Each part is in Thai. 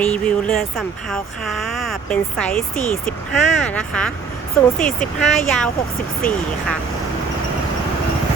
รีวิวเรือสำเภาค่ะ เป็นไซส์ 45 นะคะ สูง 45 ยาว 64 ค่ะ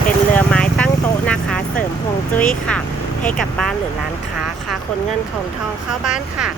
เป็นเรือไม้ตั้งโต๊ะนะคะ เสริมพวงจุ้ยค่ะ ให้กับบ้านหรือร้านค้าค่ะ คนเงินของทองเข้าบ้านค่ะ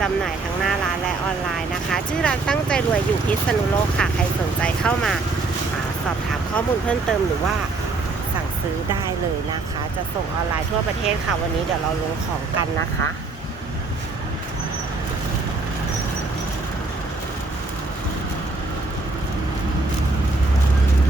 จำหน่ายทั้งหน้าร้านและออนไลน์นะคะ ชื่อร้านตั้งใจรวยอยู่พิษณุโลกค่ะ ใครสนใจเข้ามาอาสอบถามข้อมูลเพิ่มเติมหรือว่าสั่งซื้อได้เลยนะคะ จะส่งออนไลน์ทั่วประเทศค่ะ วันนี้เดี๋ยวเราลงของกันนะคะ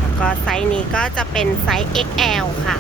แล้วก็ไซ ส์นี้ก็จะเป็นไซส์ XL ค่ะ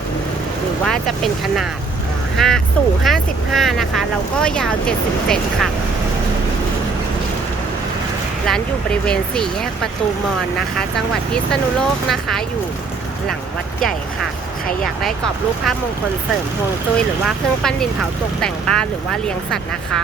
หรือว่าจะเป็นขนาดอ่า5สูง 55 นะคะ แล้วก็ยาว 77 ค่ะ ร้านอยู่บริเวณ 4 แยกประตูมอนนะคะ จังหวัดพิษณุโลกนะคะ อยู่หลังวัดใหญ่ค่ะ ใครอยากได้กรอบรูปภาพมงคลเสริมพวงจุ้ยหรือว่าเครื่องปั้นดินเผาตกแต่งบ้านหรือว่าเลี้ยงสัตว์นะคะ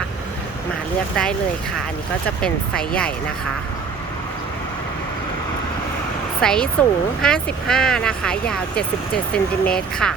มาเลือกได้เลยค่ะ อันนี้ก็จะเป็นไซส์ใหญ่นะคะ ซส์สูง 55 นะคะ ยาว 77เซนติเมตรค่ะ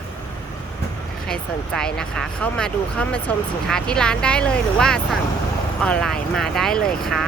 ใครสนใจนะคะ เข้ามาดูเข้ามาชมสินค้าที่ร้านได้เลย หรือว่าสั่งออนไลน์มาได้เลยค่ะ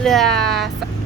เรือ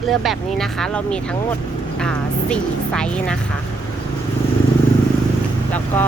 เรือแบบนี้นะคะ เรามีทั้งหมดอ่าสี่ไซส์นะคะ แล้วก็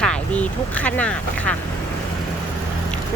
ขายดีทุกขนาดค่ะ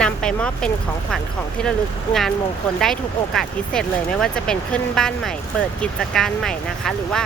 นำไปมอบเป็นของขวัญของที่ระลึกงานมงคลได้ทุกโอกาสพิเศษเลย ไม่ว่าจะเป็นขึ้นบ้านใหม่ เปิดกิจการใหม่นะคะ หรือว่า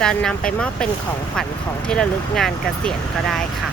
จะนำไปมอบเป็นของขวัญของที่ระลึกงานเกษียณก็ได้ค่ะ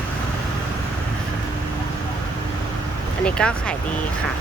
อันนี้ก็ขายดีค่ะ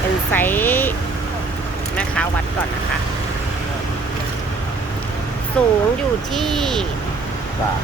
เป็นไซส์นะคะวัดก่อนนะคะ สูงอยู่ที่สาม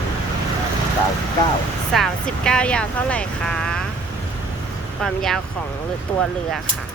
สามเก้า39ยาวเท่าไหร่คะ ความยาวของอตัวเรือค่ะ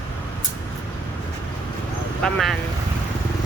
ประมาณ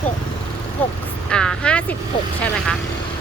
6 6อ่า56ใช่ไหมคะ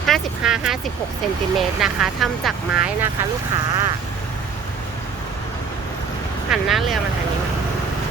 55 56เซนติเมตรนะคะทำจากไม้นะคะ ลูกค้าหันหน้าเรือมาทางนี้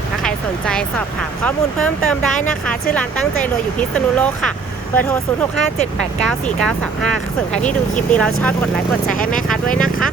ถ้าใครสนใจสอบถามข้อมูลเพิ่มเติมได้นะคะ ชื่อร้านตั้งใจรวยอยู่พิษณุโลกค่ะเบอร์โทร 0 6 5 7 8 9 4 9 3 5ส่วนใครที่ดูคลิปนี้เราชอบกดไลค์กดแชร์ให้แม่ค้าด้วยนะคะ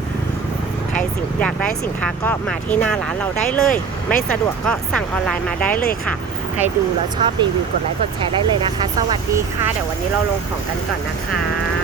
ครสินอยากได้สินค้าก็มาที่หน้าร้านเราได้เลย ไม่สะดวกก็สั่งออนไลน์มาได้เลยค่ะ ใครดูแล้วชอบรีวิวกดไลค์กดแชร์ได้เลยนะคะ สวัสดีค่ะ เดี๋ยววันนี้เราลงของกันก่อนนะคะ